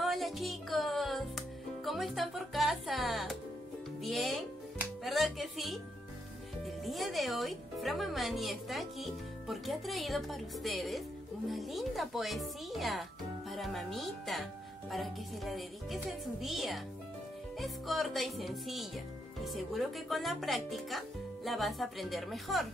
Hola chicos, ¿cómo están por casa? ¿Bien? ¿Verdad que sí? El día de hoy, Frama Mani está aquí porque ha traído para ustedes una linda poesía para mamita, para que se la dediques en su día. Es corta y sencilla y seguro que con la práctica la vas a aprender mejor.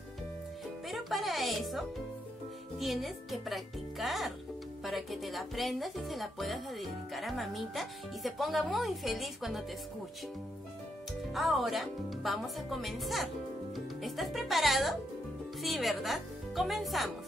Pero para eso tienes que practicar para que te la aprendas y se la puedas dedicar a mamita y se ponga muy feliz cuando te escuche. Ahora vamos a comenzar. ¿Estás preparado? Sí, ¿verdad? Comenzamos.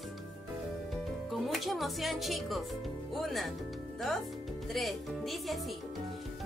Con mucha emoción, chicos. Una, dos, tres. Dice así.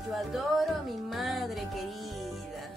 Yo adoro a mi madre querida.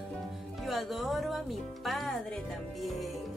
Yo adoro a mi padre también.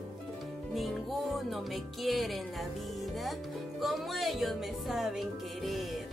Ninguno me quiere en la vida ellos me saben querer.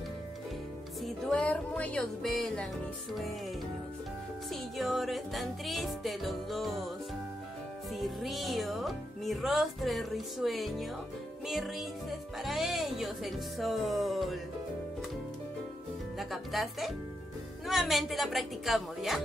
Si duermo ellos velan mis sueños, si lloro están tristes los dos. Si río, mi rostro es risueño, mi risa es para ellos el sol. ¿La captaste? Nuevamente la practicamos, ¿ya?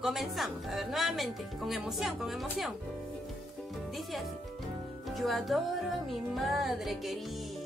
Comenzamos, a ver, nuevamente, con emoción, con emoción. Dice así, yo adoro a mi madre querida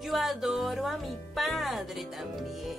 yo adoro a mi padre también.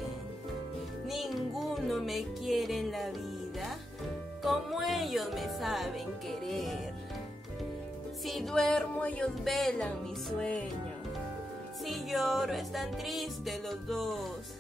Ninguno me quiere en la vida como ellos me saben querer. Si duermo ellos velan mis sueños. Si lloro están tristes los dos.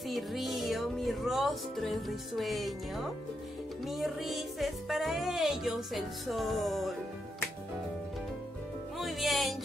Si río mi rostro es risueño. Mi risa es para ellos el sol.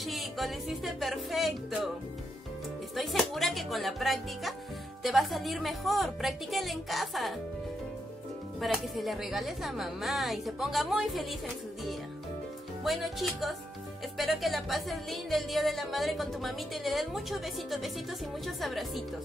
Chicos, lo hiciste perfecto. Estoy segura que con la práctica te va a salir mejor. Practíquenla en casa para que se le regales a mamá y se ponga muy feliz en su día. Bueno chicos, espero que la pases linda el Día de la Madre con tu mamita y le des muchos besitos, besitos y muchos abracitos.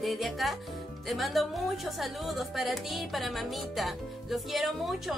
Desde acá te mando muchos saludos para ti y para mamita. Los quiero mucho.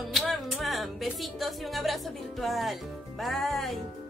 Besitos y un abrazo virtual. Bye.